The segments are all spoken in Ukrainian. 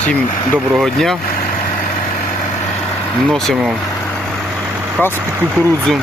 Всім доброго дня. Вносимо кас під кукурудзу.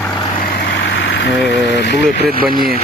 Е, Були придбані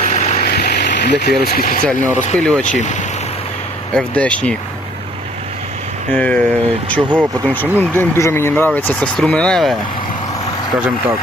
лехвєровські спеціальні розпилювачі FD-шні. Е, Чого? Тому що ну, дуже мені подобається це струменеве, скажімо так.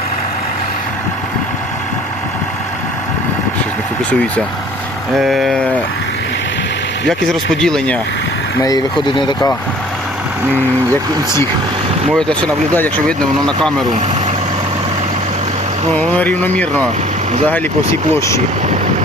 Щось не фокусується. Е, якість розподілення в неї виходить не така, як у цих. Можете все наблюдати, якщо видно, воно на камеру. Ну, воно рівномірно, взагалі по всій площі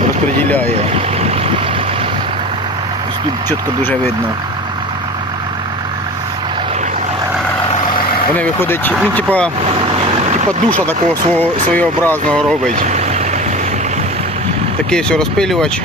розподіляє. Ось Тут чітко дуже видно. Вони виходять, ну, типа, типа душа такого свого своєобразного робить. Такий ось розпилювач.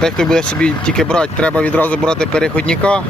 Той, хто буде собі тільки брати, треба відразу брати переходника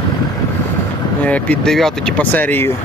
е, під 9 типу, серію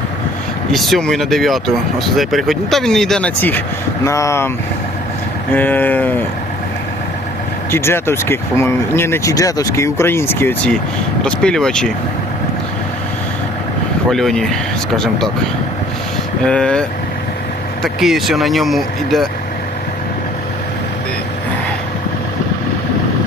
із 7 на 9. Ось цей переходник. Та він йде на цих, на е, тіджетовських, по-моєму. Ні, не тіджетовські, українські оці розпилювачі. Хвальоні, скажімо так. Е, такий ось на ньому йде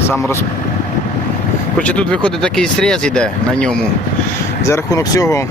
сам роз... Короче, тут виходить такий срез іде на ньому. За рахунок цього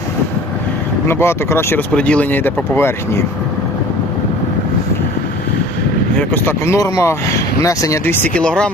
набагато краще розподілення йде по поверхні. Якось так норма внесення 200 кг.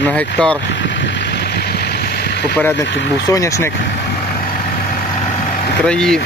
На гектар. Попередник тут був соняшник. Краї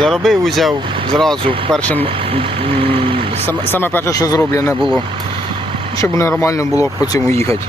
Заробив, узяв зразу першим, саме, перше, що зроблене було, щоб нормально було по цьому їхати.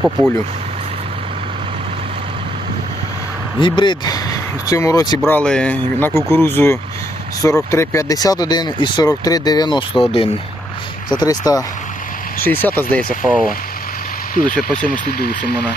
По полю. Гібрид в цьому році брали на кукурузу 4351 і 4391. Це 360, здається, ФАО. Тут ще по цьому сліду все вона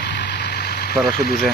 хорошо дуже.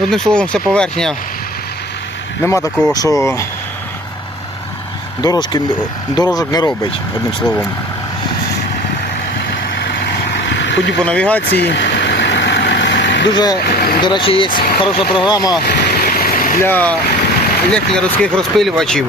Одним словом, вся поверхня Нема такого, що дорожки, дорожок не робить, одним словом. Ходю по навігації. Дуже, до речі, є хороша програма для електрорських розпилювачів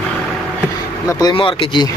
на плеймаркеті.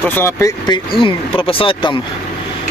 Просто напи, пи- ну, прописати там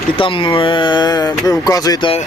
і там е, ви вказуєте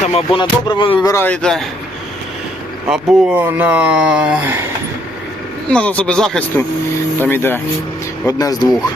там або на добре ви вибираєте, або на, на засоби захисту, там іде одне з двох.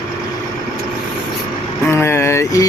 Е, І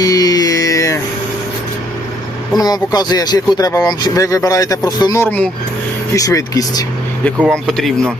воно вам показує, яку треба вам. Ви вибираєте просто норму і швидкість, яку вам потрібно.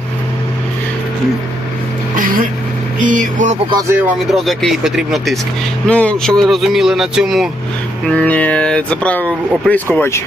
І воно показує вам відразу, який потрібно тиск. Ну, щоб ви розуміли, на цьому е, заправив оприскувач.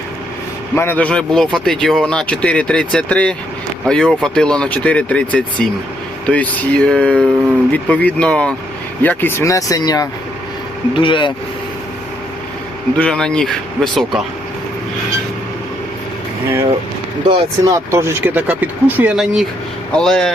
У мене должно було фатити його на 4,33, а його фатило на 4,37. Тобто, е, відповідно, якість внесення дуже, дуже на них висока. Е, Да, ціна трошечки така підкушує на них, але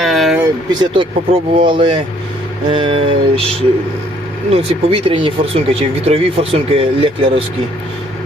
після того, як попробували е, ну, ці повітряні форсунки чи вітрові форсунки леклеровські,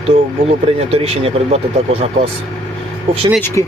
то було прийнято рішення придбати також наказ по пшенички.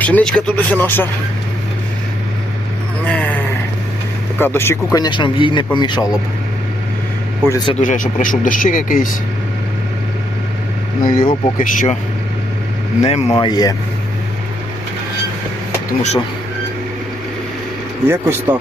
Пшеничка тут ось наша. Е, Така дощику, звісно, б їй не помішало б. Хочеться дуже, щоб прийшов дощик якийсь. Ну його поки що немає. Тому що якось так.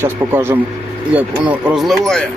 Зараз покажемо, як воно розливає.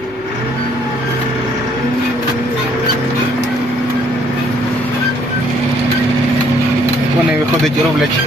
Вони виходять і роблять,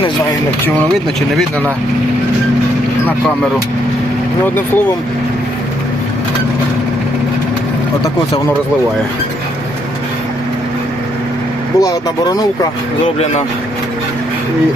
не знаю, чи воно видно, чи не видно на, на камеру. Ну, одним словом, отако це воно розливає. Була одна бороновка зроблена. І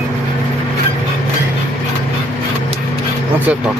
оце так.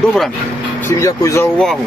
Добре, всім дякую за увагу.